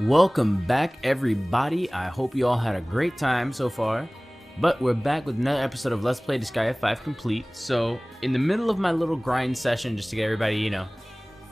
Welcome back, everybody. I hope you all had a great time so far. But we're back with another episode of Let's Play Disgaea 5 Complete. So, in the middle of my little grind session, just to get everybody, you know,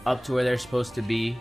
up to where they're supposed to be.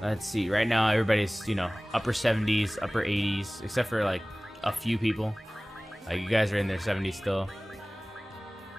Let's see, right now everybody's, you know, upper 70s, upper 80s, except for like a few people. Like, you guys are in their 70s still.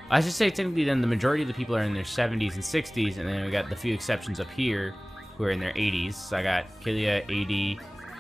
I should say, technically, then the majority of the people are in their 70s and 60s, and then we got the few exceptions up here who are in their 80s. So I got Killia 80,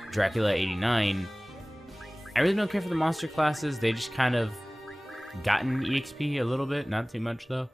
Dracula 89. I really don't care for the monster classes. They just kind of gotten EXP a little bit, not too much though.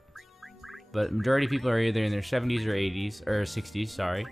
But majority of people are either in their 70s or 80s or 60s, sorry.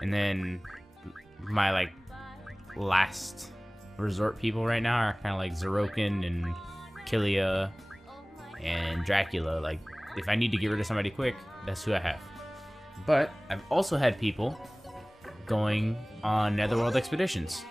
And then my like last resort people right now are kind of like Zeroken and Killia and Dracula. Like if I need to get rid of somebody quick, that's who I have. But I've also had people going on Netherworld expeditions.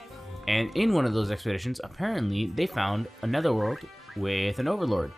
And in one of those expeditions, apparently they found a Netherworld with an Overlord.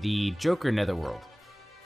The Joker Netherworld.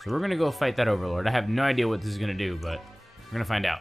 So we're gonna go fight that Overlord. I have no idea what this is gonna do, but we're gonna find out.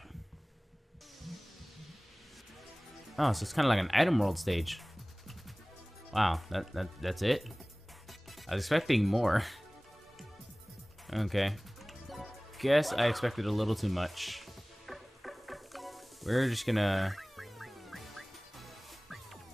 Oh, so it's kind of like an item world stage. Wow, that, that that's it? I was expecting more. okay, guess I expected a little too much. We're just gonna...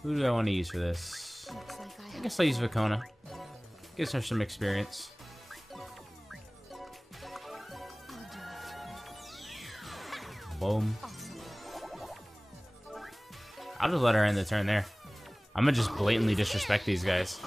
Who do I want to use for this? I guess I'll use Vicona. Gives her some experience. Boom. I'll just let her end the turn there. I'm gonna just blatantly disrespect these guys.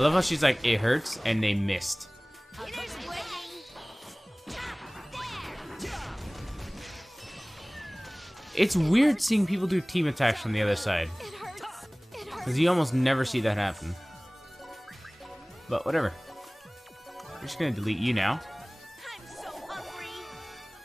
I love how she's like, it hurts, and they missed. It's weird seeing people do team attacks from the other side. Because you almost never see that happen. But whatever. We're just gonna delete you now.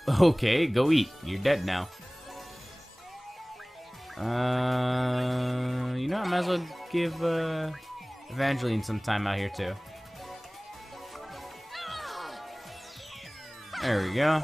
Okay, go eat. You're dead now. Uh, you know, I might as well give, uh... Evangeline some time out here too. There we go.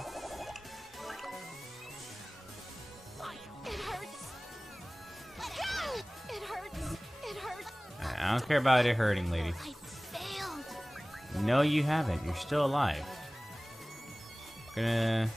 I don't care about it hurting, lady. No, you haven't. You're still alive. Gonna...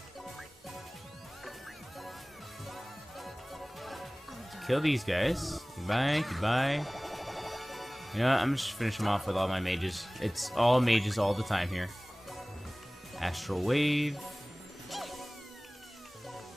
Kill these guys. Goodbye, goodbye. You know what? I'm just finish them off with all my mages. It's all mages all the time here. Astral Wave.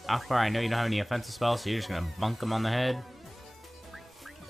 Akbar, I know you don't have any offensive spells, so you're just gonna bunk them on the head.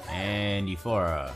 And Euphora.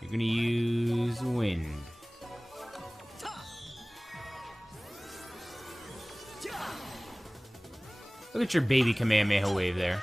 You're gonna use Wind. Look at your baby Kamehameha wave there.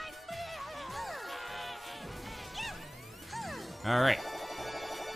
Alright.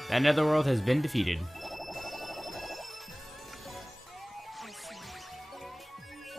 That netherworld has been defeated.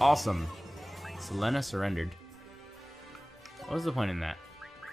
Awesome. Selena surrendered. What was the point in that?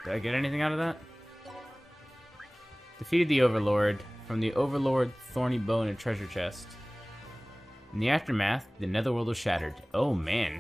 Did I get anything out of that? Defeated the Overlord. From the Overlord, Thorny Bone, and treasure chest. In the aftermath, the netherworld was shattered. Oh, man.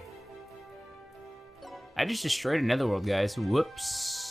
I just destroyed a netherworld, guys. Whoops.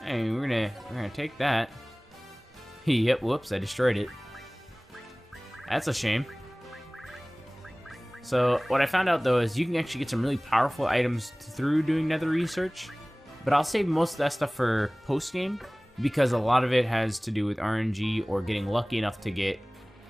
Hey, we're gonna we're gonna take that. yep, whoops, I destroyed it. That's a shame. So, what I found out though is you can actually get some really powerful items through doing nether research, but I'll save most of that stuff for post-game, because a lot of it has to do with RNG or getting lucky enough to get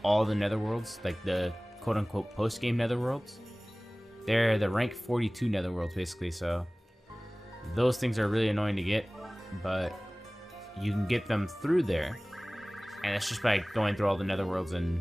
all the netherworlds, like the quote-unquote post-game netherworlds. They're the rank 42 netherworlds, basically, so those things are really annoying to get but you can get them through there. And it's just by going through all the netherworlds and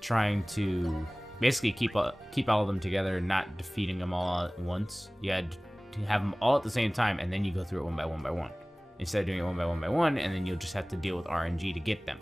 trying to basically keep uh, keep all of them together and not defeating them all at once. You had to have them all at the same time, and then you go through it one by one by one. Instead of doing it one by one by one, and then you'll just have to deal with RNG to get them.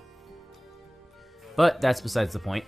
But that's besides the point.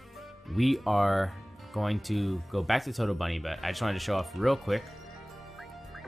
We are going to go back to Toto Bunny, but I just wanted to show off real quick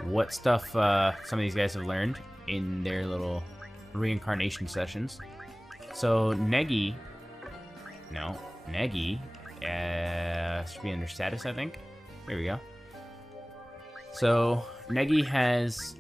what stuff uh, some of these guys have learned in their little reincarnation sessions. So Negi no, Negi. Uh, should be under status, I think. There we go. So, Negi has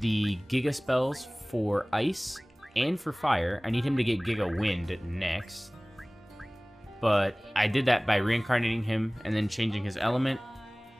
the Giga spells for Ice and for Fire. I need him to get Giga Wind next. But I did that by reincarnating him and then changing his element.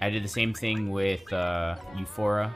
I did the same thing with uh, Euphora.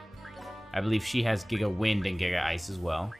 I believe she has Giga Wind and Giga Ice as well.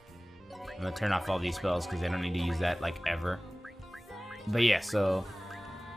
I'm gonna turn off all these spells because I don't need to use that like ever. But yeah, so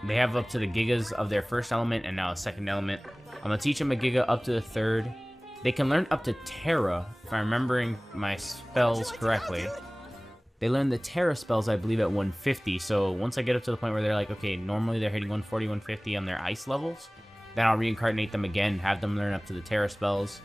they have up to the gigas of their first element and now a second element. I'm gonna teach them a giga up to the third. They can learn up to Terra, if I'm remembering my spells correctly. They learn the Terra spells, I believe, at 150. So once I get up to the point where they're like, okay, normally they're hitting 140, 150 on their ice levels, then I'll reincarnate them again, have them learn up to the Terra spells.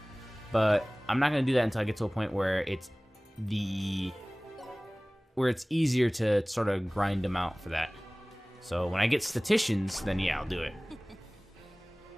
But I'm not gonna do that until I get to a point where it's the where it's easier to sort of grind them out for that. So when I get statisticians, then yeah, I'll do it.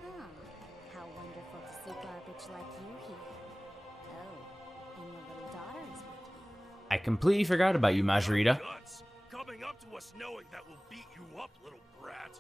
Oh, how wonderful to see garbage like you here. Oh, and your little daughter is. I completely forgot about you, Majorita. Guts. Coming up to us knowing that we'll beat you up, little brat.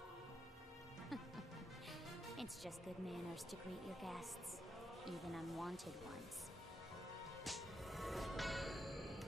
It's just good manners to greet your guests, even unwanted ones.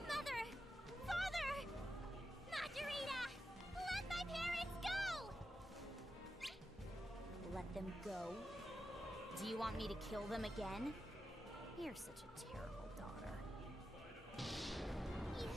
Mother! Father! Majorita! Let my parents go! Let them go? Do you want me to kill them again? You're such a terrible daughter. You...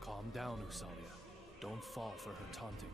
Calm down, Usalia. Don't fall for her taunting.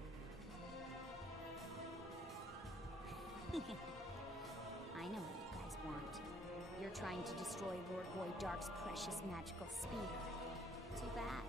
I know what you guys want. You're trying to destroy Lord Void Dark's precious magical spear. Too bad.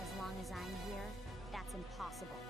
As long as I'm here, that's impossible.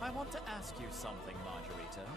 I want to ask you something, Majorita.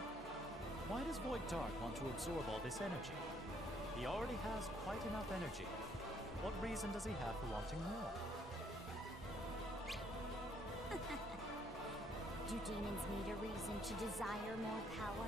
Why does Void Dark want to absorb all this energy? He already has quite enough energy. What reason does he have for wanting more? Do demons need a reason to desire more power?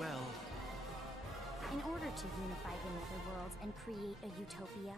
Well, In order to unify the netherworlds and create a utopia,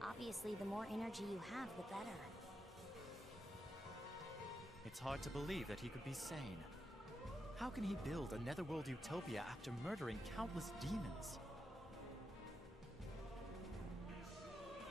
obviously the more energy you have, the better. it's hard to believe that he could be sane. How can he build a netherworld utopia after murdering countless demons?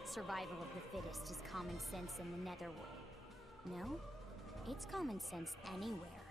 Survival of the fittest is common sense in the netherworld. No? It's common sense anywhere.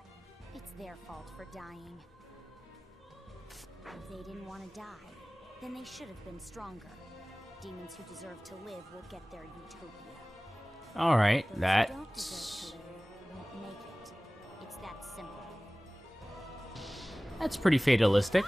It's their fault for dying. If they didn't want to die, then they should have been stronger. Demons who deserve to live will get their utopia. All right, Those who that's to live won't make it. It's that simple. that's pretty fatalistic.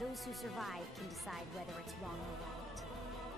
Those who survive can decide whether it's wrong or right.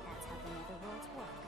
That's how the netherworlds work.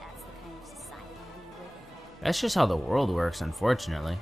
That's the kind of society we live in. That's just how the world works, unfortunately.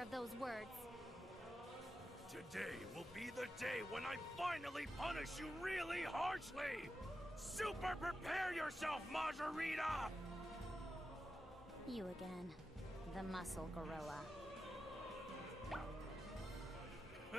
Either of those words. Today will be the day when I finally punish you really harshly. Super prepare yourself, Majorita! You again. The muscle gorilla.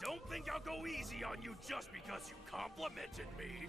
Don't think I'll go easy on you just because you complimented me.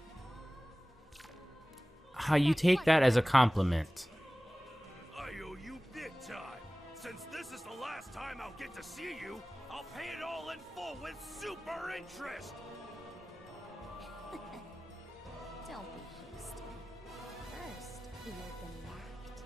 How you take that as a compliment? I'll get to see you, I'll pay it all in full with super interest. Don't be hasty. First, you're gonna act.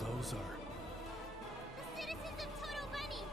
Those are. The citizens of Toto Bunny!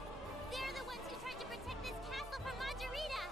They're the ones who tried to protect this castle from Majorita!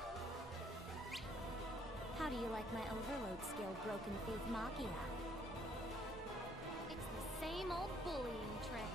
How do you like my overload skill, Broken Faith Machia? Same old bullying trick.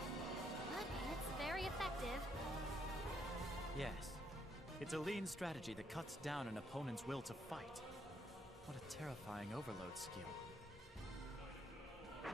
But it's very effective. Yes. It's a lean strategy that cuts down an opponent's will to fight. What a terrifying overload skill.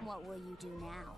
What will you do now?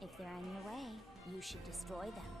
If they're in your way, you should destroy them.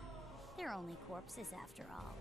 They're only corpses after all.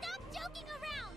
Stop joking around!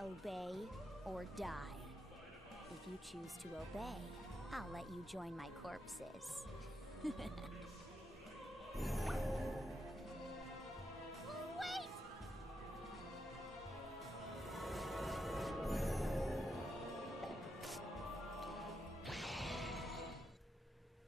Obey or die. If you choose to obey, I'll let you join my corpses.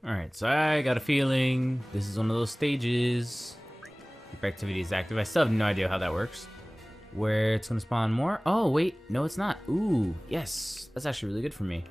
Alright, so I got a feeling this is one of those stages. If activity is active. I still have no idea how that works. Where it's gonna spawn more? Oh, wait, no it's not. Ooh, yes. That's actually really good for me.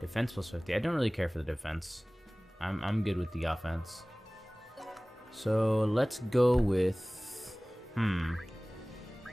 Defense plus 50. I don't really care for the defense. I'm, I'm good with the offense. So let's go with... Hmm.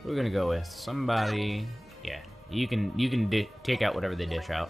We're gonna go with? Somebody... Yeah, you can you can di take out whatever they dish out.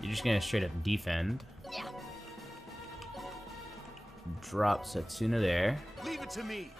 You're just gonna straight up defend. Drop Setsuna there. Leave it to me.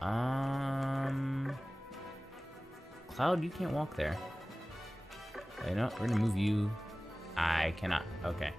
Um, Cloud, you can't walk there. You know, we're gonna move you. I cannot. Okay.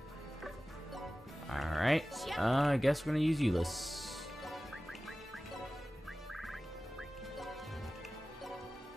All right. Uh, I guess we're gonna use Euless.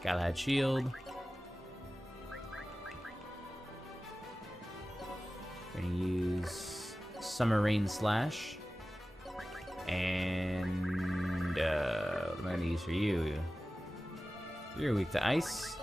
Galahad shield. We're gonna use Summer Rain Slash. And uh, what am I gonna use for you? You're weak to ice.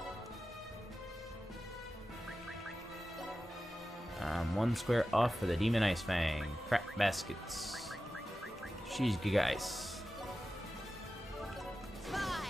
One square off for the Demon Ice Fang. Crap baskets. She's good. Five!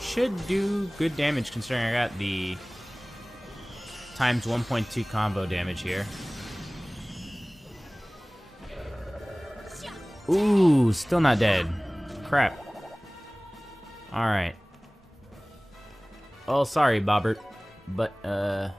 Should do good damage considering I got the times 1.2 combo damage here. Still not dead. Crap. Alright. Oh, sorry, Bobbert. But, uh...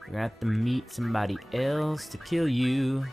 We're gonna have to meet somebody else to kill you.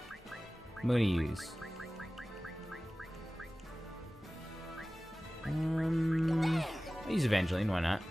I'm gonna use. Um, I'll use Evangeline, why not?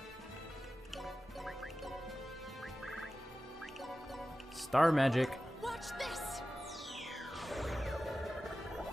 Star Magic.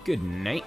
Good night.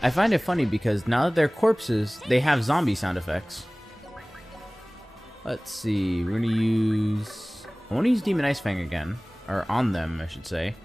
I find it funny because now that they're corpses, they have zombie sound effects. Let's see, we're gonna use... I want to use Demon Ice Fang again. Or on them, I should say.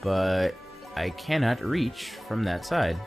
But I cannot reach from that side.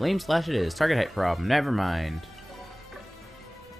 Flame Slash it is. Target height problem. Never mind.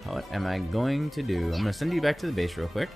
What am I going to do? I'm going to send you back to the base real quick.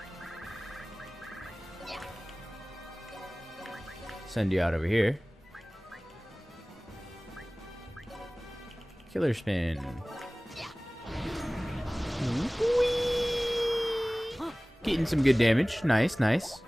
Send you out over here. Killer spin. Getting some good damage. Nice, nice.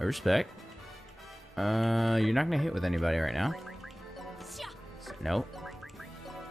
I respect. Uh, Uh, you're not gonna hit with anybody right now. Nope.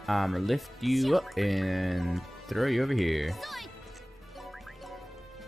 I'm gonna lift you up and throw you over here.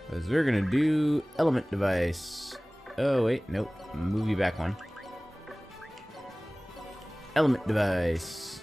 Because we're gonna do element device. Oh wait, nope. Move you back one. Element device.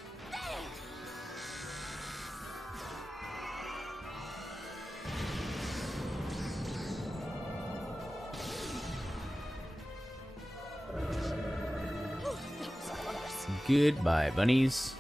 Goodbye, bunnies.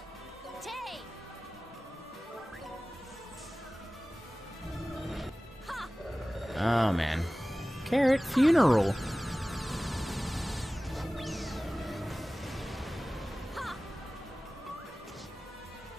Oh man. Carrot funeral.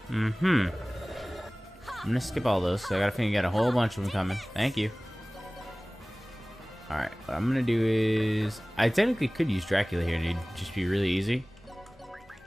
Mm-hmm. I'm gonna skip all those, so I gotta think I got a whole bunch of them coming. Thank you. Alright, what I'm gonna do is... I technically could use Dracula here and it'd just be really easy.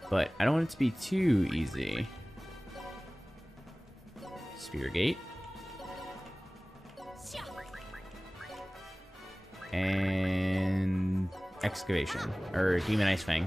But I don't want it to be too easy. Spear Gate. And... Excavation. Or Demon Ice Fang.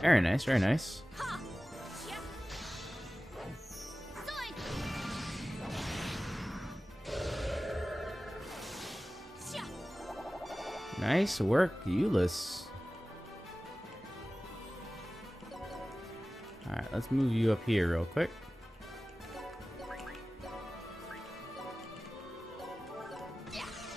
Very nice, very nice. Nice work, Euless. Alright, let's move you up here real quick.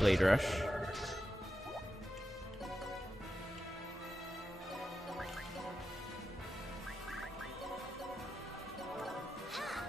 Blade Rush.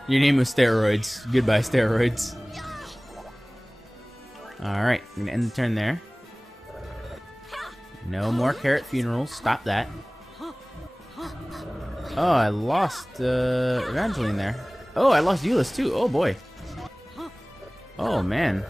Your name was steroids. Goodbye, steroids. Alright, I'm gonna end the turn there. No more carrot funerals. Stop that. Oh, I lost uh, Evangeline there. Oh, I lost Euless too. Oh boy. Oh man.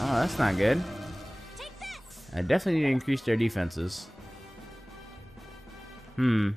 Oh, that's not good. I definitely need to increase their defenses. Hmm.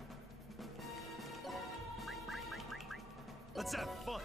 Let's have fun.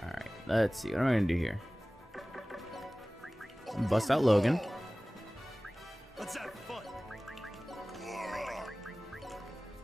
Alright, let's see. What am I gonna do here? Bust out Logan. Let's have fun.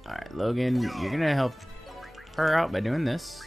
Alright, Logan, you're gonna help her out by doing this.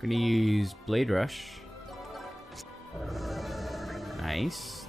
Gonna use Blade Rush. Nice.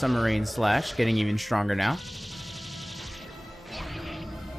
Summer Rain Slash, getting even stronger now.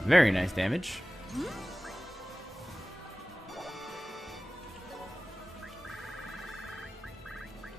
Very nice damage.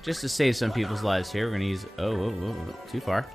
Just to save some people's lives here, we're gonna use. Oh, whoa, whoa, whoa, too far.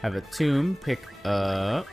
Have a tomb pick up.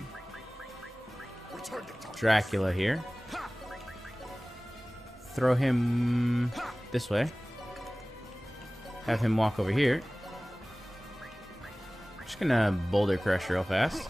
Dracula here. Throw him this way. Have him walk over here. Just gonna boulder crush real fast.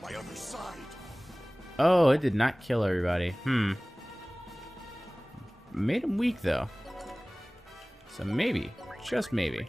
My other side. Oh, it did not kill everybody. Hmm. Made him weak though. So maybe, just maybe.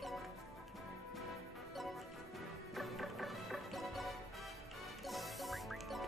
Do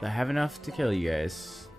I have enough to kill you guys?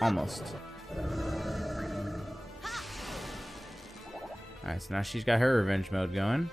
Almost. Alright, so now she's got her revenge mode going.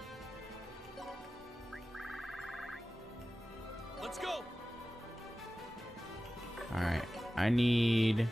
I need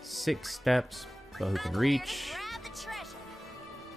six steps, but who can reach?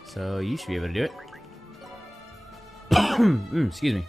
So you should be able to do it. mm, excuse me.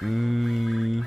Mm.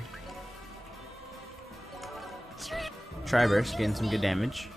Triburst getting some good damage.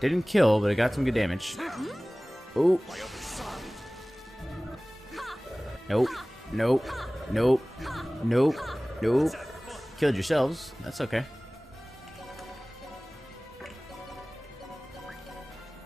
Didn't kill, but it got some good damage. Oh, nope, nope, nope, nope, nope. Killed yourselves. That's okay.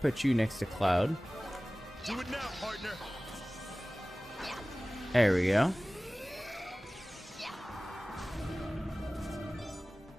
Put you next to Cloud. Do it now, partner. There we go.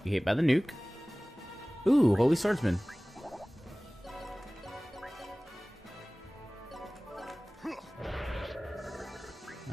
You hit by the nuke. Ooh, Holy Swordsman.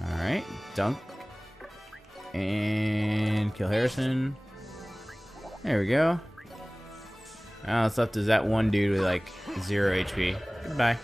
Alright, dunk. And kill Harrison. There we go. Now it's left is that one dude with like zero HP. Goodbye.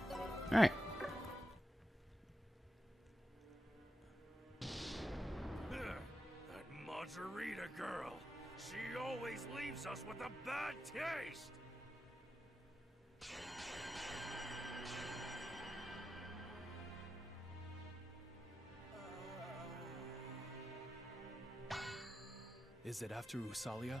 It Usalia?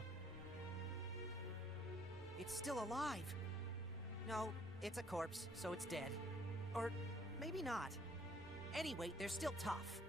It's still alive. No, it's a corpse, so it's dead. Or maybe not. Anyway, they're still tough.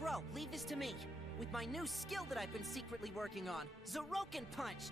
Bro, leave this to me. With my new skill that I've been secretly working on, Zeroken Punch.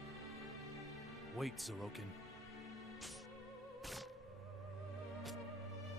Wait, Zeroken.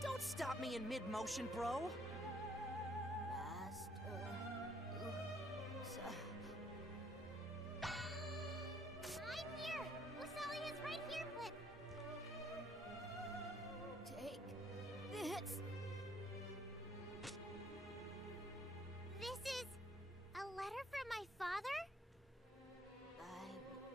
Don't stop me in mid-motion, bro.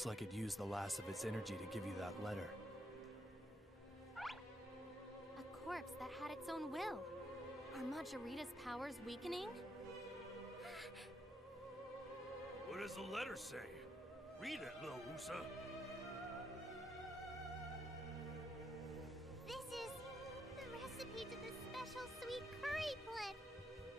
Looks like it used the last of its energy to give you that letter. A corpse that had its own will. Are Majorita's powers weakening? What does the letter say? Read it, little Usa.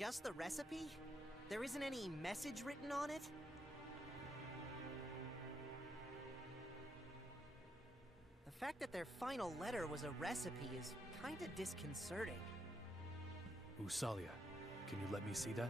Just the recipe? There isn't any message written on it? The fact that their final letter was a recipe is kinda disconcerting. Usalia, can you let me see that?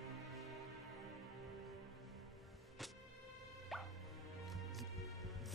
Th-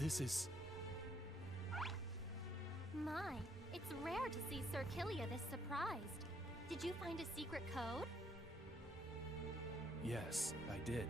This is. My, it's rare to see Sir Killia this surprised. Did you find a secret code? Yes, I did.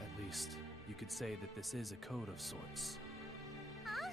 At least, you could say that this is a code of sorts. Huh?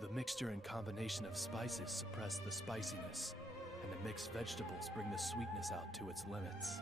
The mixture and combination of spices suppress the spiciness, and the mixed vegetables bring the sweetness out to its limits.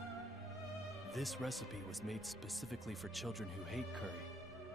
This recipe was made specifically for children who hate curry.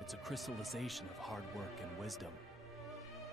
It's a crystallization of hard work and wisdom.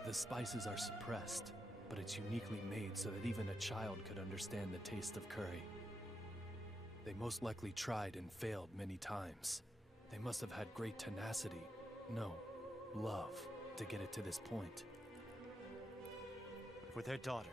The spices are suppressed, but it's uniquely made so that even a child could understand the taste of curry. They most likely tried and failed many times. They must have had great tenacity, no, love, to get it to this point. For their daughter,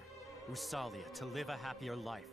Usalia, to live a happier life,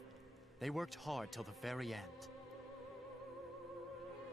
they worked hard till the very end.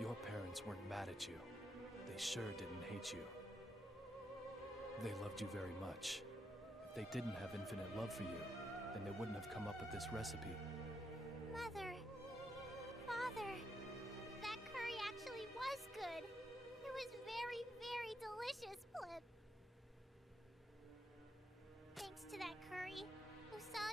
Your parents weren't mad at you. They sure didn't hate you. They loved you very much. If they didn't have infinite love for you, then they wouldn't have come up with this recipe. Mother.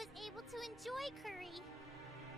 Was able to enjoy curry.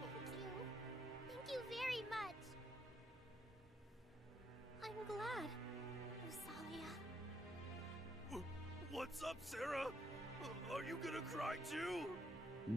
Thank you. Thank you very much. I'm glad, Usalia. What's up, Sarah? Uh, Are you gonna cry too?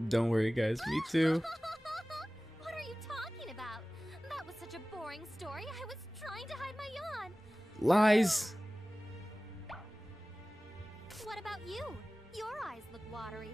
Don't worry, guys. Me too. what are you talking about? That was such a boring story. I was trying to hide my yawn. Lies. What about you? Your eyes look watery.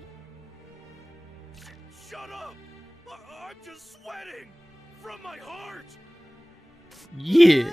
Shut up! I- I'm just sweating from my heart. Yeah.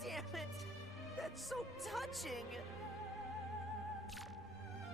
Damn it! That's so touching!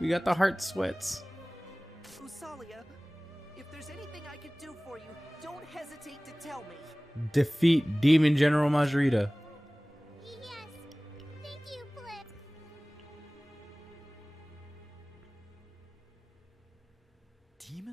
We got the heart sweats. Usalia, if there's anything I could do for you, don't hesitate to tell me. Defeat Demon General Majorita. Yes.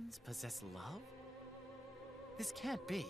Demons possess love? This can't be.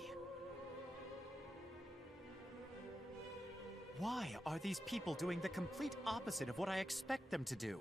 Why are these people doing the complete opposite of what I expect them to do?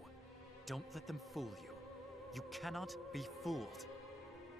Don't let them fool you. You cannot be fooled.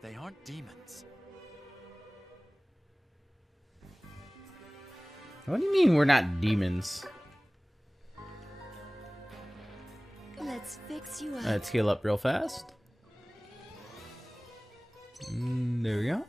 They aren't demons. What do you mean we're not demons? Let's fix you up. Let's heal up real fast. Mm, there we go.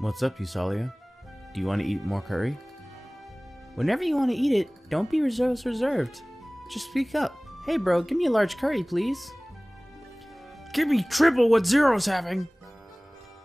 What's up, Usalia? Do you want to eat more curry? Whenever you want to eat it, don't be reserved. reserved. Just speak up. Hey, bro, give me a large curry, please. Give me triple what Zero's having.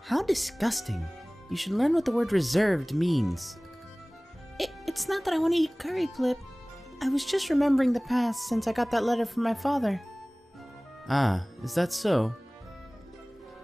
How disgusting. You should learn what the word reserved means. It, it's not that I want to eat curry, Plip. I was just remembering the past since I got that letter from my father. Ah, is that so?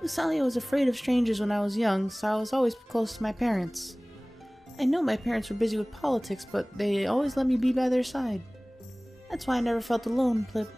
Usalia was afraid of strangers when I was young, so I was always close to my parents. I know my parents were busy with politics, but they always let me be by their side. That's why I never felt alone, Plip.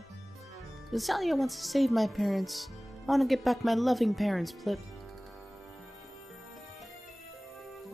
Usalia wants to save my parents. I want to get back my loving parents, Plip.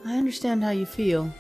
I understand how you feel.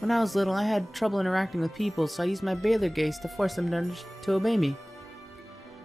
When I was little, I had trouble interacting with people, so I used my Baylor gaze to force them to, to obey me.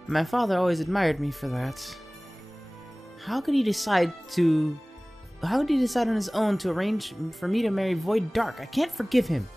My father always admired me for that. How could he decide to. How did he decide on his own to arrange for me to marry Void Dark? I can't forgive him.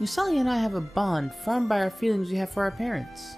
Usali and I have a bond formed by our feelings we have for our parents.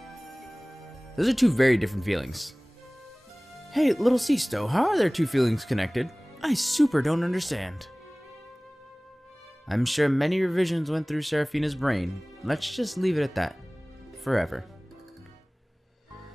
Those are two very different feelings. Hey, little Christo, how are their two feelings connected? I super don't understand. I'm sure many revisions went through Seraphina's brain. Let's just leave it at that. Forever.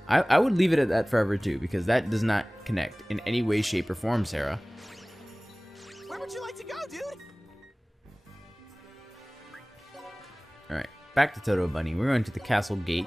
I, I would leave it at that forever too, because that does not connect in any way, shape, or form, Sarah. Where would you like to go, dude? Alright, back to Toto Bunny. We're going to the castle gate.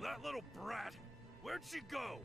That little brat! Where'd she go?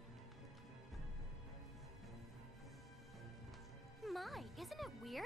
Weird?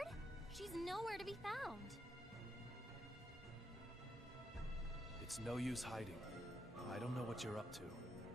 She's nowhere to be found. It's no use hiding. I don't know what you're up to,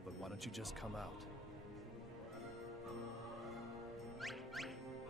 but why don't you just come out?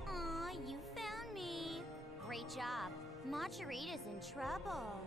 Aw, you found me. Great job. Majorita's in trouble.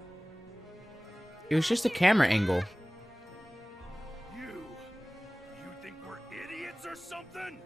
It was just a camera angle. You. You think we're idiots or something?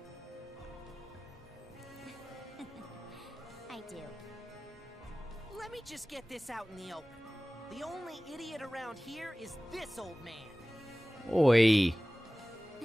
I do. Let me just get this out in the open. The only idiot around here is this old man. Oi.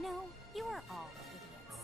No, you are all idiots.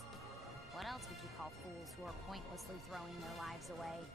What else would you call fools who are pointlessly throwing their lives away?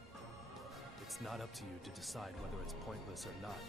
It's not up to you to decide whether it's pointless or not.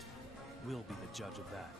We'll be the judge of that.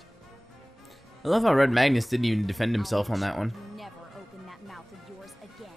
I love how Red Magnus didn't even defend himself on that one. Never open that mouth of yours again.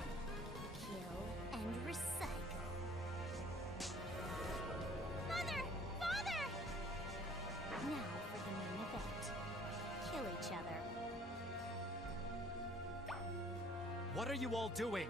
You all doing?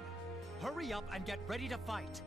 Hurry up and get ready to fight.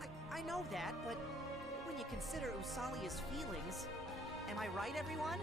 I, I know that, but when you consider Usalia's feelings, am I right, everyone?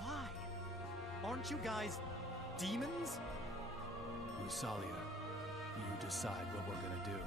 Why? Aren't you guys demons? Usalia, you decide what we're gonna do.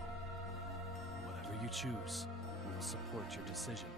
Whatever you choose, we'll support your decision.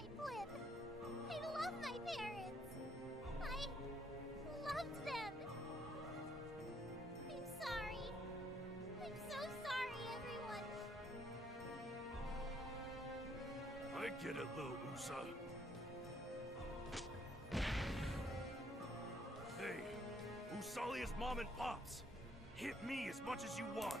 Much as you want.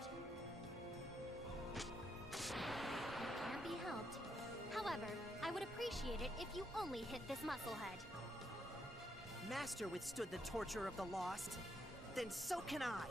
Can't be helped. However, I would appreciate it if you only hit this musclehead. Master withstood the torture of the lost. Then so can I.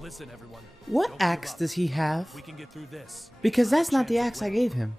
Listen, everyone. What don't axe does he have? We can get through this. Because that's not the axe I gave him.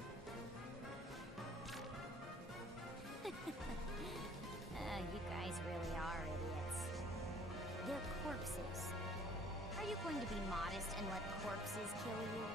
Going to be modest and let corpses kill you?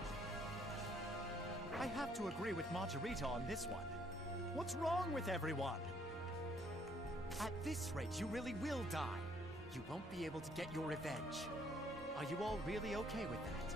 I have to agree with Majorita on this one. What's wrong with everyone? At this rate, you really will die. You won't be able to get your revenge. Are you all really okay with that?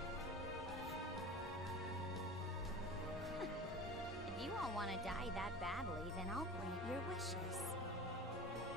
If you all want to die that badly, then I'll grant your wishes.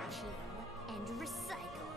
Kill and recycle.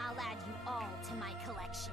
I'll add you all to my collection.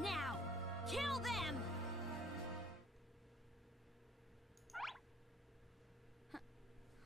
Now, kill them! Huh?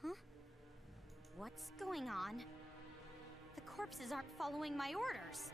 Huh? What's going on? The corpses aren't following my orders.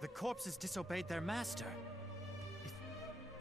The corpses disobeyed their master.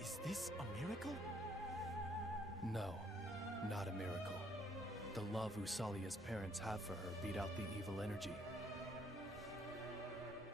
Is, is this a miracle? No. not a miracle. The love Usalia's parents have for her beat out the evil energy.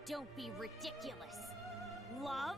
Don't be ridiculous. Love?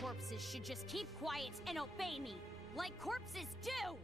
Corpses should just keep quiet and obey me, like corpses do!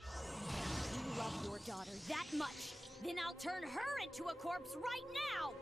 You love your daughter that much, then I'll turn her into a corpse right now!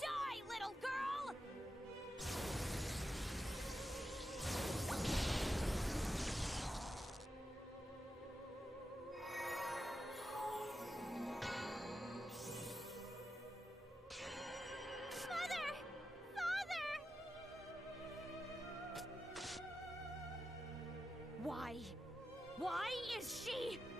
Die, little girl!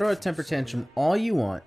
Throw a temper tantrum all you want.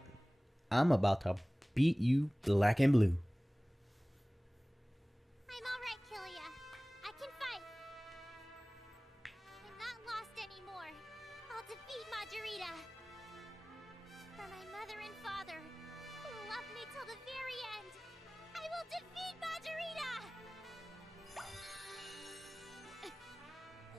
I'm about to beat you black and blue.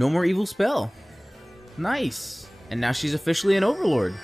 No more evil spell. Nice. And now she's officially an overlord.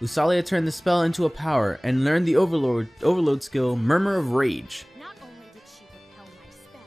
Usalia turned the spell into a power and learned the overlord overload skill Murmur of Rage. Not only did she repel my spell,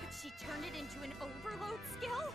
but she turned it into an overload skill?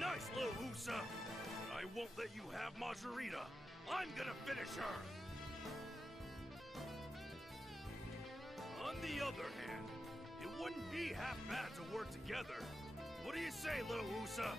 Nice, little Usa! I won't let you have Majorita! I'm gonna finish her! On the other hand, it wouldn't be half bad to work together. What do you say, little Usa?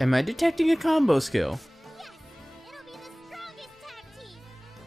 Am I detecting a combo skill? Yes! It'll be the strongest tag team!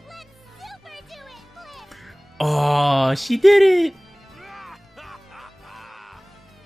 Let's super do it, Flip! Oh, she did it!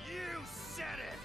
you said it!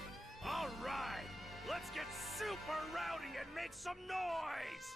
Alright, let's get super rowdy and make some noise!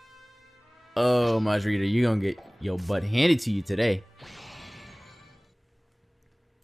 Oh, Majorita, you gonna get your butt handed to you today.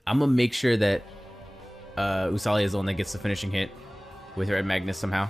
I'm gonna make sure that uh, Usalia is the one that gets the finishing hit with Red Magnus somehow.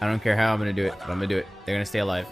I don't care how I'm gonna do it, but I'm gonna do it. They're gonna stay alive.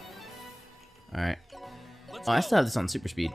Alright. Oh, I still have this on super speed.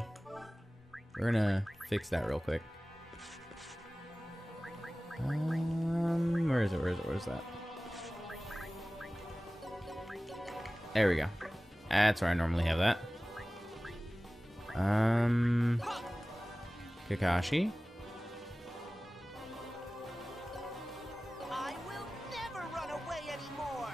We're gonna fix that real quick. Um, where is it? Where is it? Where is that? There we go. That's where I normally have that. Um, Kakashi.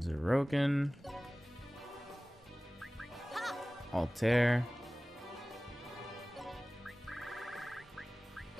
Zeroken. Altair.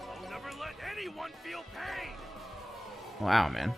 I'll never let anyone feel pain! Wow, man.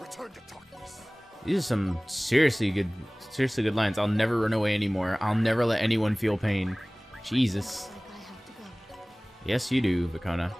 Return to darkness. These are some seriously good, seriously good lines. I'll never run away anymore. I'll never let anyone feel pain. Jesus. Like I have to go. Yes, you do, Vakona.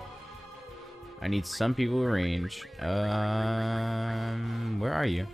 I need some people with range. Um, where are you?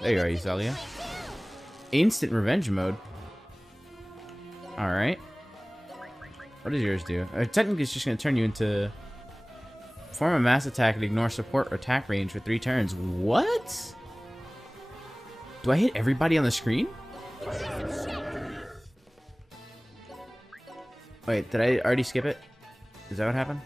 There you are, Usalia. Instant revenge mode. Alright. What does yours do? Uh, technically, it's just going to turn you into... Form a mass attack and ignore support or attack range for three turns. What? Do I hit everybody on the screen? Wait, did I already skip it? Is that what happened?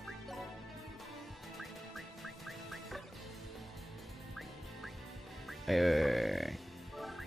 Wait, wait, wait.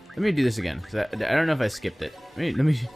Let me do this again, I, I don't know if I skipped it. Let me, let me,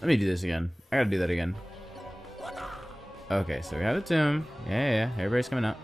let me do this again. I gotta do that again. Okay, so we have a tomb. Yeah, yeah, yeah. Everybody's coming up.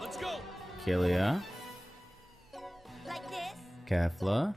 Let's go! Killia. Like this? Kefla.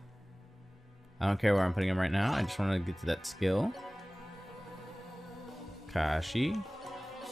I don't care where I'm putting him right now. I just want to get to that skill. Kashi.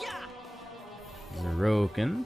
Yeah! Zeroken.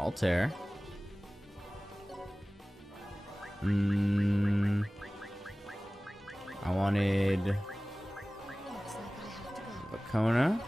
Altair. Mm, I wanted Looks like I have to go. Lacona.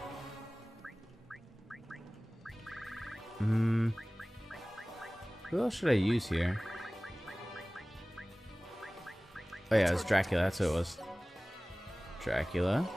Hmm. Who else should I use here? Oh yeah, it was Dracula. That's who it was. Dracula.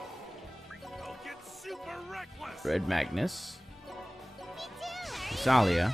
I'll get super reckless! Red Magnus. Salia.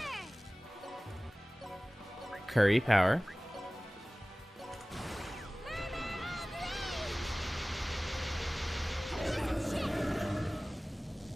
Curry Power.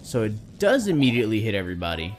So it does immediately hit everybody.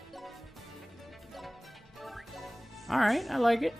Alright, I like it.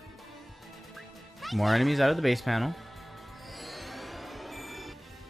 More enemies out of the base panel.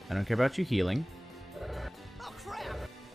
I don't care about you healing. Oh crap!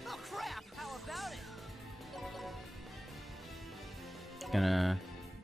Oh crap! How about it? Gonna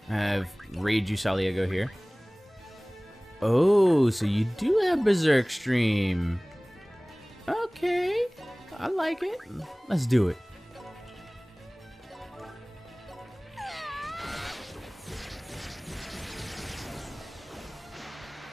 have Rage Usalia go here. Oh, so you do have Berserk Stream. Okay, I like it. Let's do it.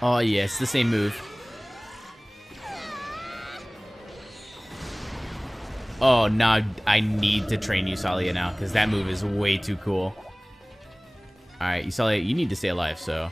Oh yeah, it's the same move. Oh, now I need to train Usalia now, because that move is way too cool. Alright, Usalia, you need to stay alive, so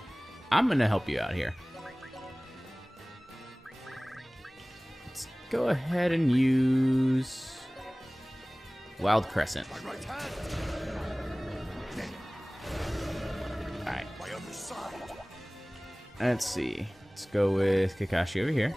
I'm going to help you out here. Let's go ahead and use Wild Crescent. My right hand! Alright, My other side! let's see. Let's go with Kakashi over here.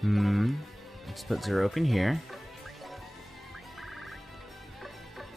Hmm. Let's put Zerok in here.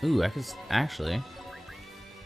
Ooh, I could actually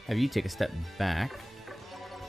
have you take a step back.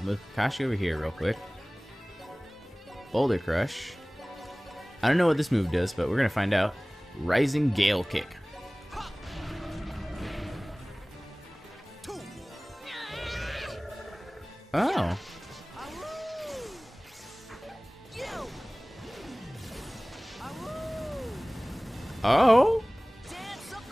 Move over here real quick. Boulder Crush. I don't know what this move does, but we're gonna find out. Rising Gale Kick. Oh. Oh.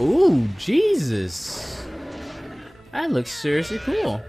Ooh, Jesus. That looks seriously cool.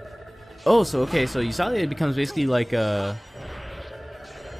Oh, so okay, so Usalia becomes basically like uh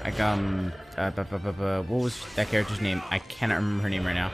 like um uh, what was that character's name? I cannot remember her name right now.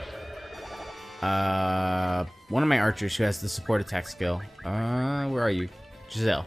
Uh one of my archers who has the support attack skill. Uh where are you? Giselle.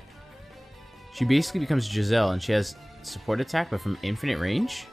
She basically becomes Giselle and she has support attack but from infinite range.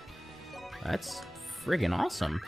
That's friggin' awesome.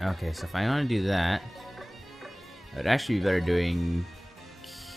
Okay, so if I want to do that, I would actually be better doing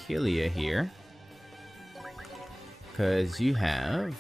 Killia here. Because you have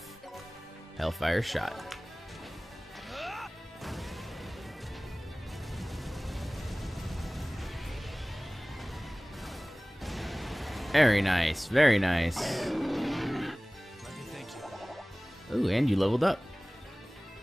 Hellfire Shot. Very nice, very nice. Let me thank you. Ooh, and you leveled up.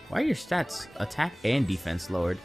Why are your stats, attack and defense, lowered?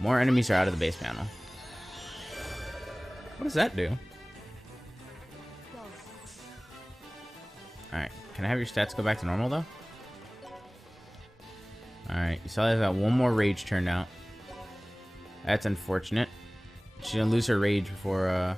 More enemies are out of the base panel. What does that do? Alright, can I have your stats go back to normal, though? Alright, you saw that got one more rage turned out. That's unfortunate. She's gonna lose her rage before, uh...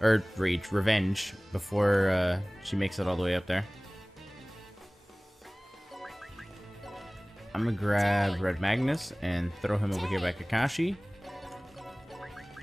Or rage, revenge, before uh, she makes it all the way up there. I'm gonna grab Red Magnus and throw him over here by Kakashi.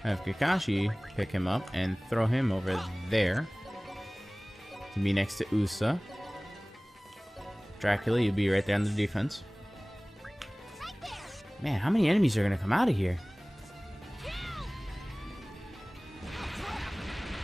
Have Kakashi pick him up and throw him over there. To be next to Usa. Dracula, you'll be right there on the defense. Man, how many enemies are gonna come out of here?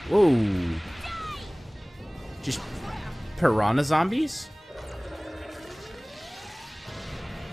Whoa. Just piranha zombies?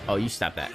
Oh, you stop that.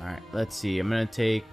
Alright, let's see. I'm gonna take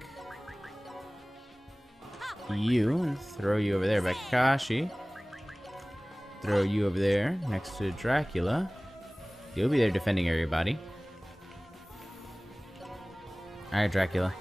you and throw you over there by Kakashi. Throw you over there next to Dracula. You'll be there defending everybody. Alright, Dracula.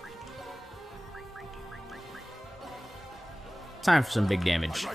Time for some big damage.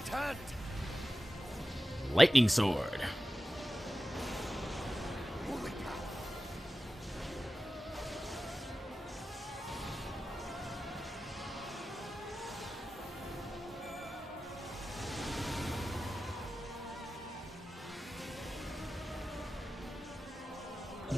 Lightning Sword.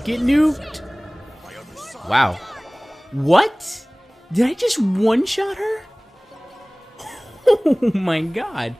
Get nuked. My other side. Wow. What? Did I just one-shot her? Oh my god.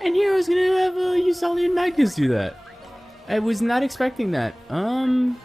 And here I was gonna have uh, Usali and Magnus do that. I was not expecting that. Um...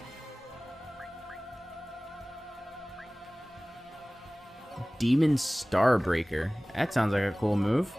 Demon Starbreaker. That sounds like a cool move.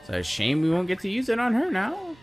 It's a shame we won't get to use it on her now.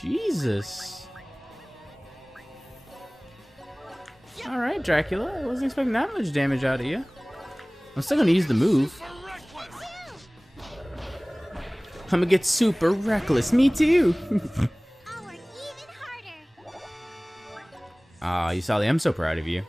Jesus. Alright, Dracula. I wasn't expecting that much damage out of you. I'm still gonna use the move. I'm gonna get super reckless. Me too. Even harder. Ah, Usali, I'm so proud of you.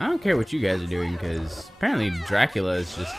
I don't care what you guys are doing, because apparently Dracula is just...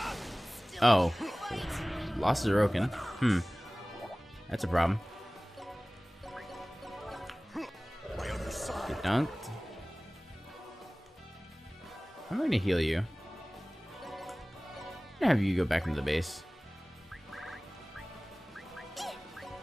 Oh. Lost Zeroken. Hmm. That's a problem. Dunked. I'm gonna heal you. I'm have you go back into the base.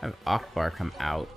Have Akbar come out.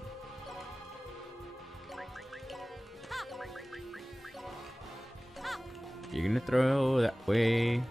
You're gonna throw that way.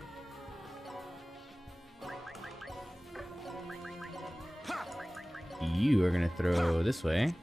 You are gonna throw this way.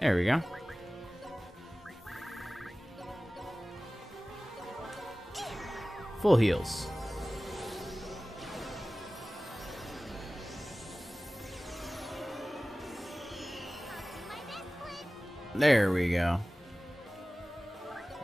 There we go. Full heals. There we go.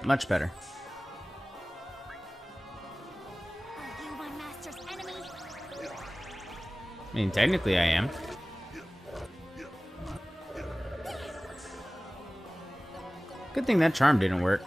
Much better. I mean, technically I am. Good thing that charm didn't work.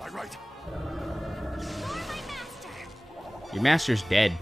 My right. You're my master. Your master's dead.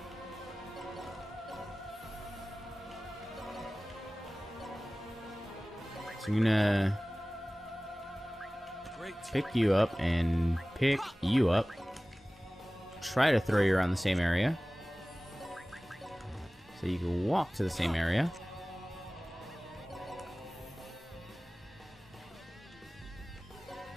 So I'm gonna pick you up and pick you up. Try to throw you around the same area. So you can walk to the same area.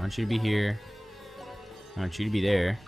I want you to be here. I want you to be there.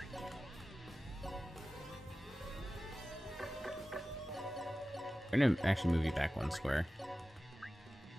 I'm gonna actually move you back one square.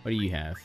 What do you have?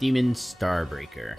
Demon Starbreaker.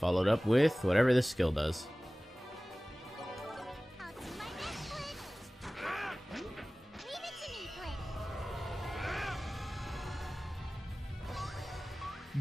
Followed up with whatever this skill does.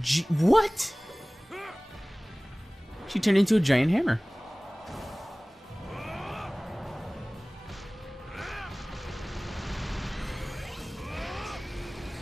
G what? She turned into a giant hammer.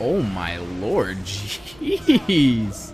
Oh my lord, jeez.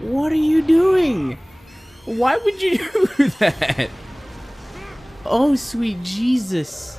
What are you doing? Why would you that? Oh, sweet Jesus.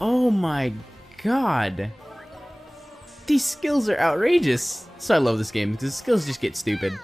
Oh my god. These skills are outrageous. So I love this game because the skills just get stupid.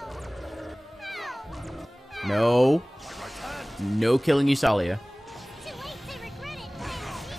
No. No killing Usalia.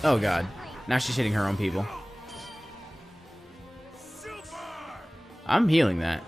Oh god. Now she's hitting her own people. I'm healing that.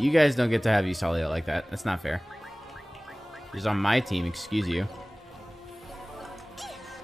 You guys don't get to have Usalia like that. That's not fair. She's on my team, excuse you.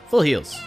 Full heals.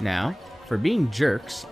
Now, for being jerks,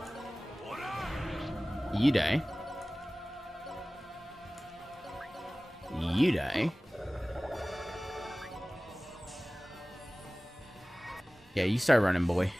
you die. You die. Yeah, you start running, boy.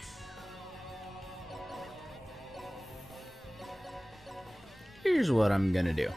Here's what I'm gonna do.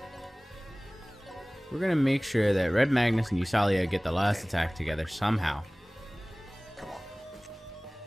We're gonna make sure that Red Magnus and Usalia get the last attack together somehow.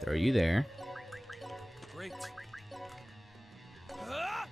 Throw you there. Great.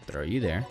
Throw you there.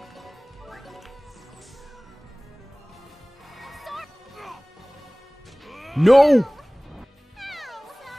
No!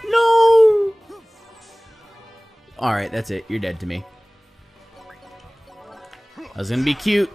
No! Alright, that's it. You're dead to me. I was gonna be cute.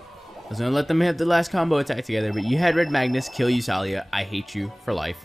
I was gonna let them hit the last combo attack together, but you had Red Magnus kill Usalia. I hate you for life.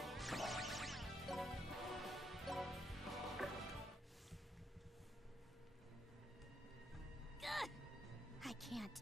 I can't.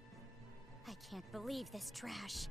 I can't believe this trash.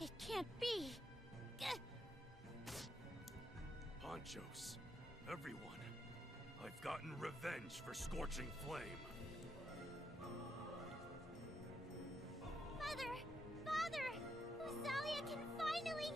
It can't be. Ponchos, everyone. I've gotten revenge for Scorching Flame. Finally...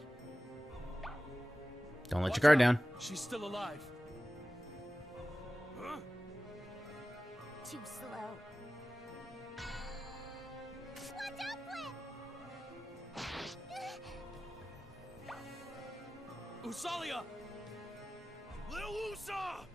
Don't let Watch your guard out. down. She's still alive. Huh? Too slow. Watch out, Flip! Usalia! Lil Usa!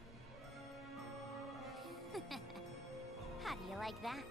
How do you like that?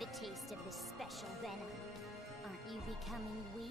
The taste of this special venom. Aren't you becoming weak?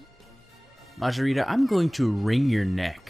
Majorita, I'm going to wring your neck.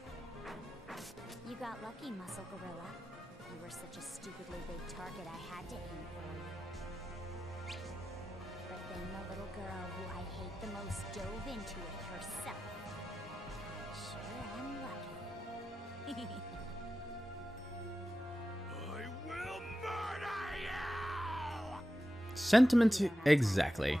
Sentiment exactly.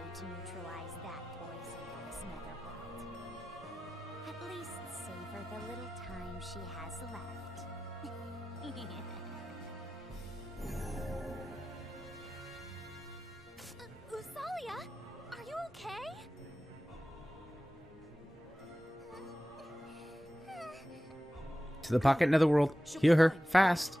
The pocket netherworld. She'll Heal her fast.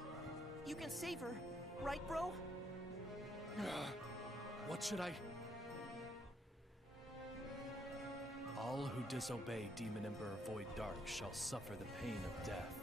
You can save her, right, bro? What should I... All who disobey Demon Emperor Void Dark shall suffer the pain of death.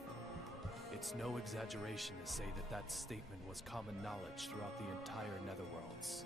It's no exaggeration to say that that statement was common knowledge throughout the entire Netherworlds.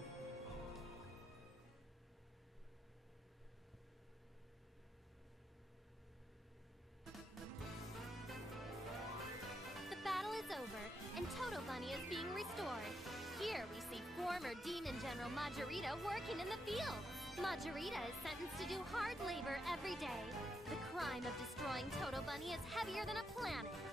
Working in the field. Majorita is sentenced to do hard labor every day. The crime of destroying Toto Bunny is heavier than a planet.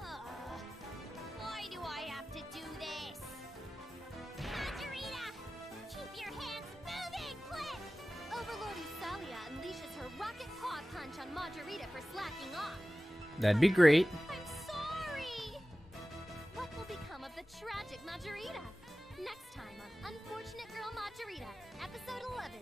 Ugh. Why do I have to do this? Majorita! Keep your hands moving, Cliff! Overlord Usalia unleashes her rocket paw punch on Majorita for slacking off. That'd be great. I'm sorry! What will become of the tragic Majorita? Next time on Unfortunate Girl Majorita, episode 11.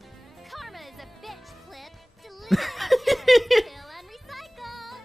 Karma is a bitch, Flip. Deliver kill and recycle!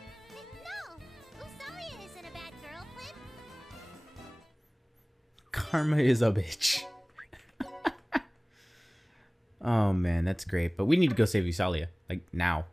No! Oh, Usalia isn't a bad girl, Cliff. Karma is a bitch. oh man, that's great. But we need to go save Usalia. Like now.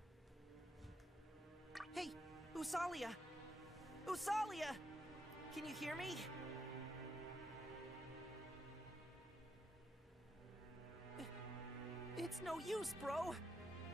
No use, bro.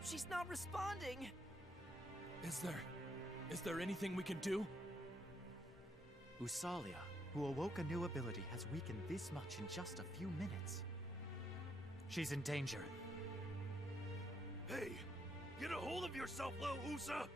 She's not responding. Is there... is there anything we can do? Usalia, who awoke a new ability, has weakened this much in just a few minutes. She's in danger. Hey, get a hold of yourself, Lil Usa!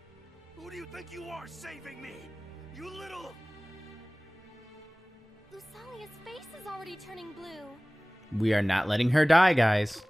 Who do you think you are saving me? You little... Usalia's face is already turning blue. We are not letting her die, guys.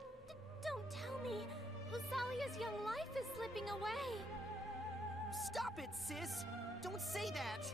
Stop it, sis! Don't say that!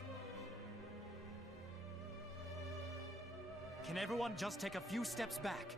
Can everyone just take a few steps back?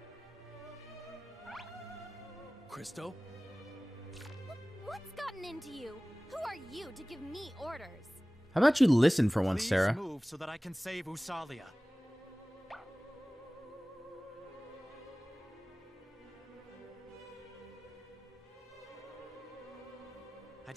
Christo? What's gotten into you? Who are you to give me orders? How about you listen for once, Please Sarah? move so that I can save Usalia.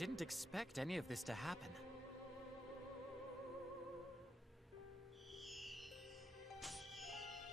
Didn't expect any of this to happen.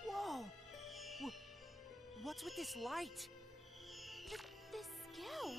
Whoa! Wh- What's with this light? Th- this skill.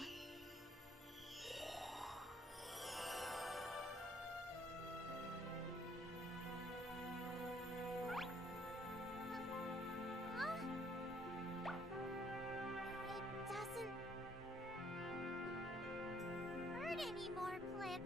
Hurt anymore, Flip.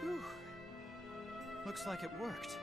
Whew. Looks like it worked.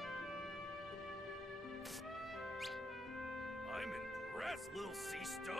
I'm impressed, little Sisto.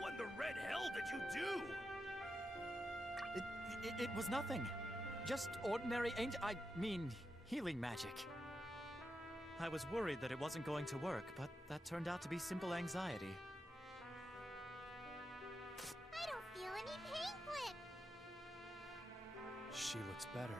What in the red hell did you do? It, it, it was nothing. Just ordinary angel. I mean, healing magic. I was worried that it wasn't going to work, but that turned out to be simple anxiety. She looks better.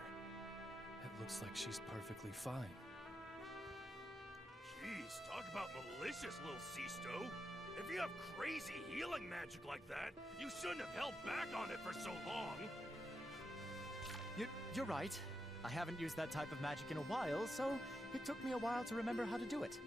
It looks like she's perfectly fine. Jeez, talk about malicious, little Sisto. If you have crazy healing magic like that, you shouldn't have held back on it for so long. You, you're right. I haven't used that type of magic in a while, so it took me a while to remember how to do it.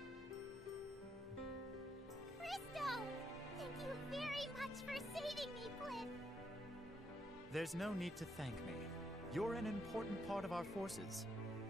Christo! Thank you very much for saving me, Flip. There's no need to thank me. You're an important part of our forces.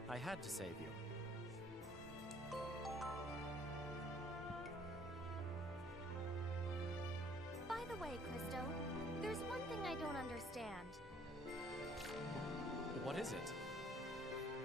I had to save you. By the way, Christo, there's one thing I don't understand. What is it?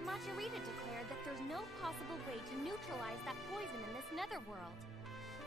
Majorita declared that there's no possible way to neutralize that poison in this netherworld.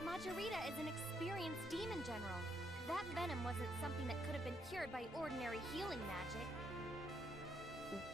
Majorita is an experienced demon general. That venom wasn't something that could have been cured by ordinary healing magic.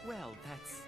Well, that's...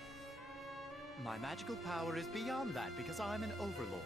My magical power is beyond that because I'm an overlord.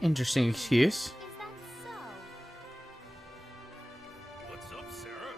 Interesting excuse. Is that so? What's up, Sarah?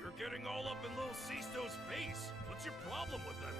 You're getting all up in little Sisto's face. What's your problem with him?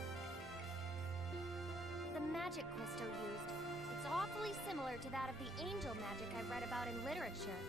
The magic crystal used. It's awfully similar to that of the angel magic I've read about in literature.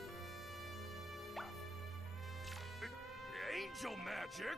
Angel magic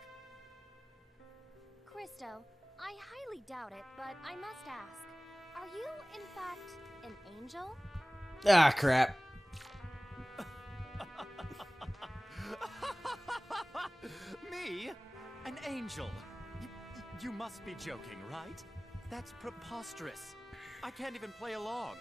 Christo used. It's awfully similar to that of the angel magic I've read about in literature. Angel magic? Christo, I highly doubt it, but I must ask. Are you, in fact, an angel? Ah, crap. Me? An angel? You, you must be joking, right? That's preposterous. I can't even play along.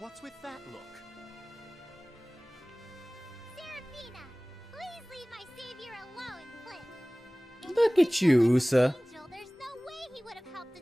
What's with that look? Seraphina,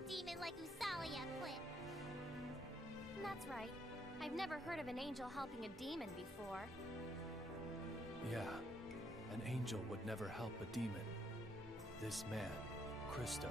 demon like Usalia, Flip. That's right. I've never heard of an angel helping a demon before. Yeah, an angel would never help a demon. This man, Christo,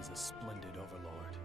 is a splendid overlord.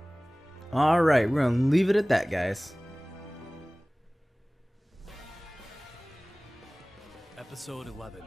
All right, we're gonna leave it at that, guys. Episode 11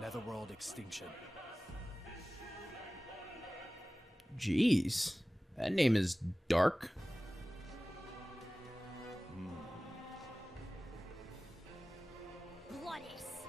Netherworld Extinction. Jeez, that name is dark. Bloodis!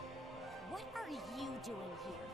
What are you doing here?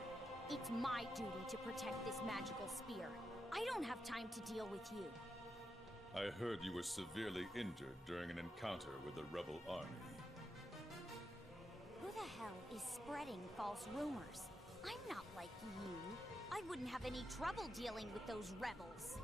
It's my duty to protect this magical spear. I don't have time to deal with you. I heard you were severely injured during an encounter with the rebel army. Who the hell is spreading false rumors? I'm not like you. I wouldn't have any trouble dealing with those rebels.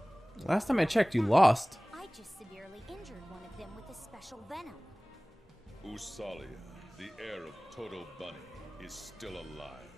Last time I checked, you lost. I just severely injured one of them with a special venom. Usalia, the heir of Toto Bunny, is still alive.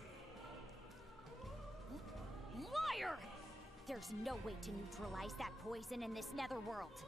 Liar! There's no way to neutralize that poison in this netherworld.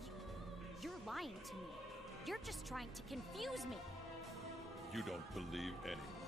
You, you're lying to me. You're just trying to confuse me. You don't believe anyone.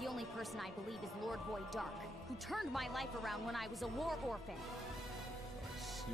The only person I believe is Lord Void Dark, who turned my life around when I was a war orphan. I see.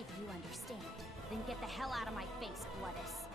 If you understand, then get the hell out of my face, Bloodis.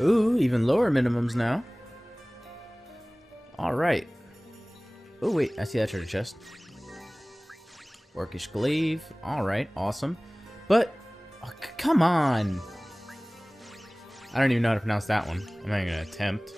Ooh, even lower minimums now. Alright. Oh, wait, I see that treasure chest. Orcish glaive. Alright, awesome. But, oh, come on. I don't even know how to pronounce that one. I'm not even gonna attempt.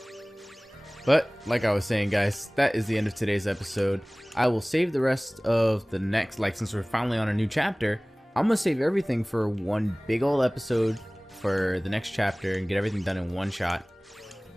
But, like I was saying, guys, that is the end of today's episode. I will save the rest of the next, like, since we're finally on a new chapter, I'm gonna save everything for one big old episode for the next chapter and get everything done in one shot.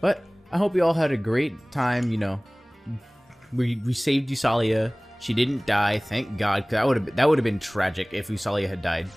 But I hope you all had a great time. You know, we we saved Usalia. She didn't die, thank God. Cause that would have that would have been tragic if Usalia had died.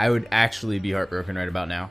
I would actually be heartbroken right about now.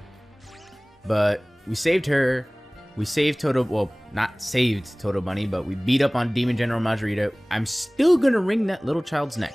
But we saved her. We saved Toto. Well, not saved Toto Bunny, but we beat up on Demon General Majorita. I'm still gonna wring that little child's neck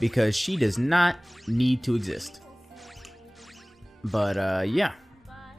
because she does not need to exist. But uh, yeah,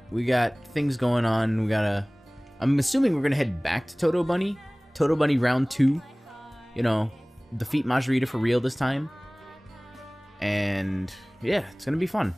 we got things going on. We gotta. I'm assuming we're gonna head back to Toto Bunny. Toto Bunny round two. You know, defeat Majorita for real this time. And yeah, it's gonna be fun.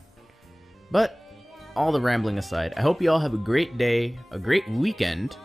But all the rambling aside, I hope you all have a great day, a great weekend.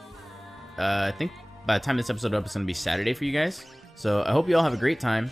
Uh, I think by the time this episode up, it's gonna be Saturday for you guys. So I hope you all have a great time.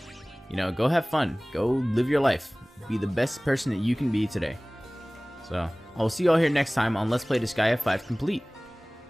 You know, go have fun. Go live your life. Be the best person that you can be today. So, I'll see you all here next time on Let's Play Disgaea 5 Complete.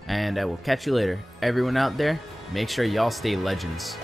And I will catch you later. Everyone out there, make sure y'all stay legends.